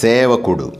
సేవకుడు.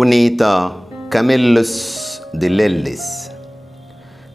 పునీత కమెల్లుస్ దిల్లెల్లిస్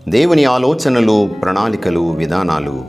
దేవుని ఆలోచనలు ప్రణాళికలు విధానాలు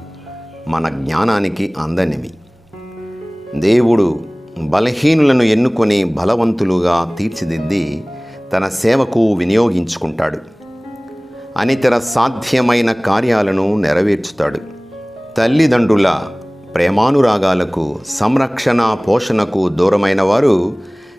మన జ్ఞానానికి అందనివి. దేవుడు బలహీనులను ఎన్నుకొని బలవంతులుగా తీర్చిదిద్ది తన సేవకు వినియోగించుకుంటాడు. అనితర సాధ్యమైన కార్యాలను నెరవేర్చుతాడు. తల్లిదండ్రుల ప్రేమానురాగాలకు సంరక్షణ పోషణకు దూరమైన వారు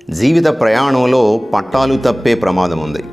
జీవిత ప్రయాణంలో పట్టాలు తప్పే ప్రమాదం ఉంది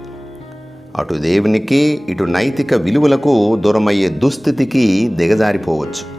అటు దేవునికి ఇటు నైతిక విలువలకు దూరమయ్యే దుస్థితికి దిగజారిపోవచ్చు.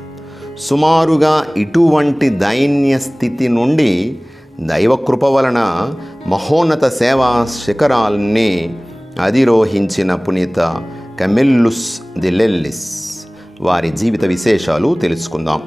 సుమారుగా ఇటువంటి దైన్య స్థితి నుండి దైవకృప వలన మహోన్నత సేవా శిఖరాల్ని అధిరోహించిన పునీత కమిల్లుస్ దిల్లెల్లిస్. వారి జీవిత విశేషాలు తెలుసుకుందాం.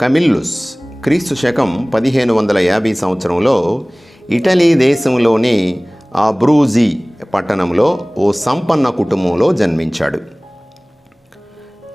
కమిల్లుస్ క్రీస్తు శకం పదిహేను వందల యాభై సంవత్సరంలో ఇటలీ దేశంలోని ఆ బ్రూజీ పట్టణంలో ఓ సంపన్న కుటుంబంలో జన్మించాడు.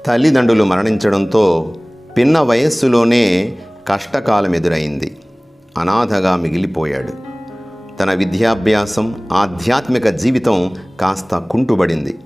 తల్లిదండ్రులు మరణించడంతో పిన్న వయస్సులోనే కష్టకాలం ఎదురైంది. అనాథగా మిగిలిపోయాడు. తన విద్యాభ్యాసం ఆధ్యాత్మిక జీవితం కాస్త కుంటుబడింది.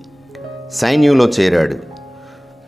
సైన్యంలో చేరాడు.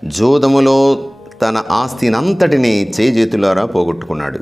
జోదములో తన ఆస్తినంతటిని చేజేతులారా పోగొట్టుకున్నాడు.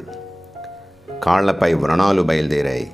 కాళ్ళపై వ్రణాలు బయలుదేరాయి.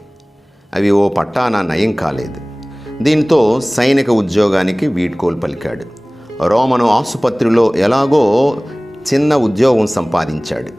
అవి ఓ పట్టాన నయం కాలేదు. దీంతో సైనిక ఉద్యోగానికి వీడ్కోలు పలికాడు. రోమను ఆసుపత్రిలో ఎలాగో చిన్న ఉద్యోగం సంపాదించాడు.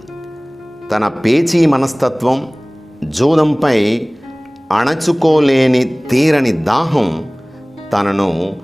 తన పేచీ మనస్తత్వం జూదంపై అణచుకోలేని తీరని దాహం తనను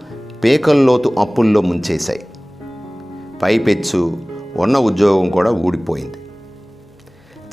పేకల్లోతు అప్పుల్లో ముంచేశాయి. పైపెచ్చు ఉన్న ఉద్యోగం కూడా ఊడిపోయింది.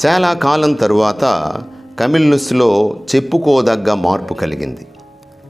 చాలా కాలం తరువాత కమ్యూనిస్టులో చెప్పుకోదగ్గ మార్పు కలిగింది.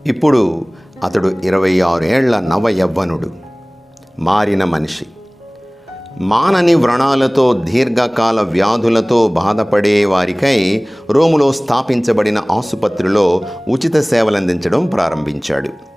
ఇప్పుడు అతడు ఇరవై ఆరేళ్ళ నవ యవ్వనుడు మారిన మనిషి. మానని వ్రణాలతో దీర్ఘకాల వ్యాధులతో బాధపడే వారికై రోములో స్థాపించబడిన ఆసుపత్రిలో ఉచిత సేవలందించడం ప్రారంభించాడు.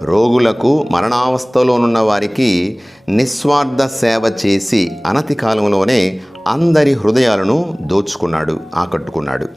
రోగులకు మరణావస్థలోనున్న వారికి నిస్వార్థ సేవ చేసి అనతి కాలంలోనే అందరి హృదయాలను దోచుకున్నాడు ఆకట్టుకున్నాడు.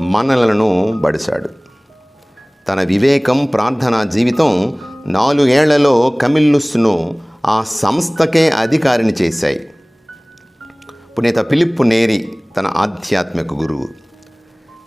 మనలను బడిశాడు. తన వివేకం ప్రార్థనా జీవితం నాలుగేళ్ళలో కమిల్లుస్ను ఆ సంస్థకే అధికారిని చేశాయి. పునీత పిలిప్పు నేరి తన ఆధ్యాత్మిక గురువు.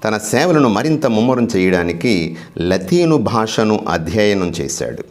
తన సేవలను మరింత ముమ్మరం చేయడానికి లతీను భాషను అధ్యయనం చేశాడు.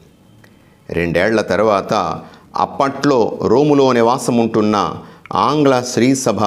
రెండేళ్ళ తర్వాత అప్పట్లో రోములో నివాసముంటున్న ఆంగ్ల శ్రీసభ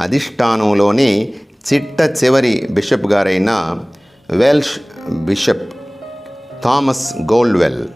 అధిష్టానంలోని చిట్ట చివరి బిషప్ గారైన వెల్ష్ బిషప్ థామస్ గోల్డ్వెల్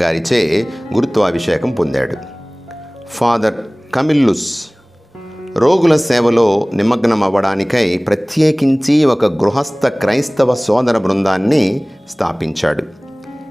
గారిచే గురుత్వాభిషేకం పొందాడు. ఫాదర్ కమిల్లుస్ రోగుల సేవలో నిమగ్నం అవ్వడానికై ప్రత్యేకించి ఒక గృహస్థ క్రైస్తవ సోదర బృందాన్ని స్థాపించాడు.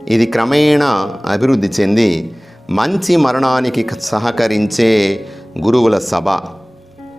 ఇది క్రమేణా అభివృద్ధి చెంది మంచి మరణానికి సహకరించే గురువుల సభ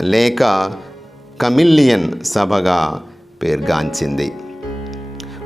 లేక కమిల్లియన్ సభగా పేర్గాంచింది.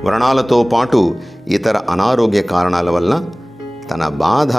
వ్రణాలతో పాటు ఇతర అనారోగ్య కారణాల వల్ల తన బాధ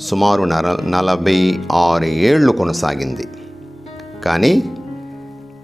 సుమారు నర నలభై ఆరు ఏళ్ళు కొనసాగింది. కానీ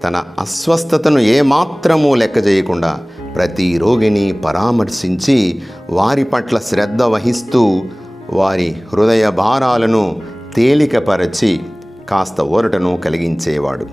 తన అస్వస్థతను ఏమాత్రమూ లెక్క చేయకుండా ప్రతి రోగిని పరామర్శించి వారి పట్ల శ్రద్ధ వహిస్తూ వారి హృదయ భారాలను తేలికపరచి కాస్త ఓరటను కలిగించేవాడు.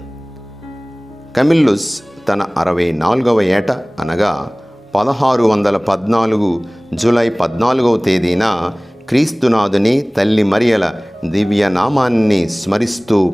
కమిల్లుస్ తన అరవై నాలుగవ ఏట అనగా పదహారు వందల పద్నాలుగు జూలై పద్నాలుగవ తేదీన క్రీస్తునాథుని తల్లి మరియల దివ్య నామాన్ని స్మరిస్తూ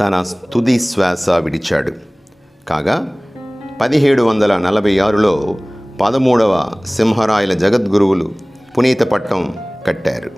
తన తుది శ్వాస విడిచాడు. కాగా పదిహేడు వందల నలభై ఆరులో పదమూడవ సింహరాయల జగద్గురువులు పునీతపట్టం కట్టారు.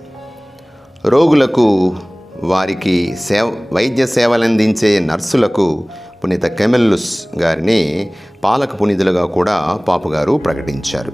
రోగులకు వారికి సేవ వైద్య సేవలందించే నర్సులకు పునీత కెమెల్లుస్ గారిని పాలక పునీతులుగా కూడా పాపుగారు ప్రకటించారు.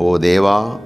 ఓ దేవా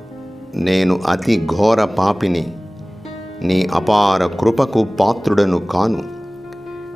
నేను అతి ఘోర పాపిని నీ అపార కృపకు పాత్రుడను కాను.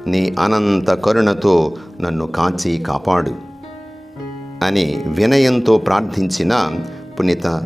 నీ అనంత కరుణతో నన్ను కాచి కాపాడు అని వినయంతో ప్రార్థించిన పునీత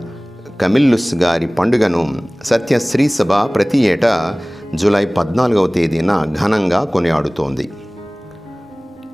కమిల్లుస్ గారి పండుగను సత్యశ్రీ సభ ప్రతి ఏటా జూలై పద్నాలుగవ తేదీన ఘనంగా కొనియాడుతోంది.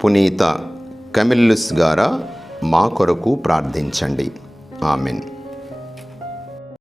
పునీత కమిల్లుస్ గారా మా కొరకు ప్రార్థించండి. ఆమెన్.